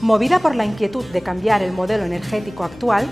Movida por la inquietud de cambiar el modelo energético actual,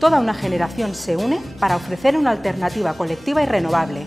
toda una generación se une para ofrecer una alternativa colectiva y renovable.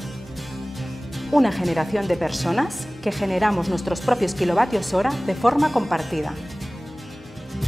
Una generación de personas que generamos nuestros propios kilovatios hora de forma compartida.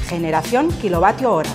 Generación kilovatio hora.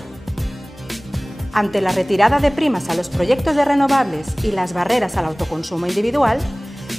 Ante la retirada de primas a los proyectos de renovables y las barreras al autoconsumo individual,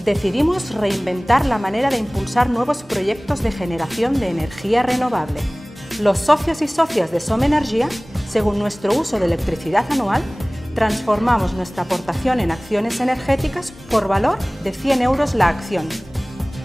decidimos reinventar la manera de impulsar nuevos proyectos de generación de energía renovable. Los socios y socias de Som Energía, según nuestro uso de electricidad anual, transformamos nuestra aportación en acciones energéticas por valor de 100 euros la acción.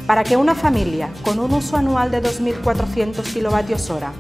Para que una familia con un uso anual de 2.400 kilovatios hora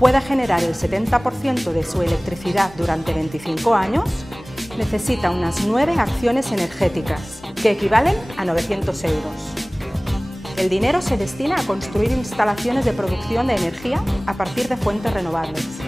pueda generar el 70% de su electricidad durante 25 años, necesita unas 9 acciones energéticas, que equivalen a 900 euros. El dinero se destina a construir instalaciones de producción de energía a partir de fuentes renovables.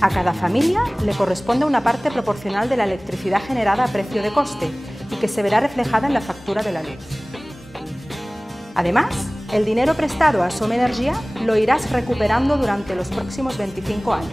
A cada familia le corresponde una parte proporcional de la electricidad generada a precio de coste y que se verá reflejada en la factura de la luz. Además, el dinero prestado a Som Energía lo irás recuperando durante los próximos 25 años.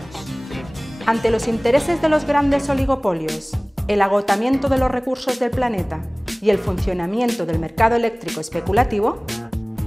Ante los intereses de los grandes oligopolios, el agotamiento de los recursos del planeta y el funcionamiento del mercado eléctrico especulativo,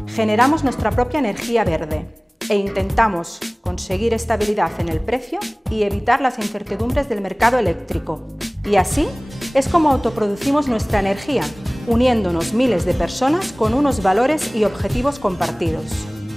generamos nuestra propia energía verde e intentamos conseguir estabilidad en el precio y evitar las incertidumbres del mercado eléctrico. Y así es como autoproducimos nuestra energía, uniéndonos miles de personas con unos valores y objetivos compartidos.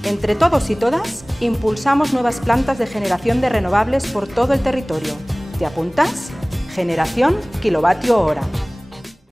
Entre todos y todas, impulsamos nuevas plantas de generación de renovables por todo el territorio. ¿Te apuntas? Generación kilovatio hora.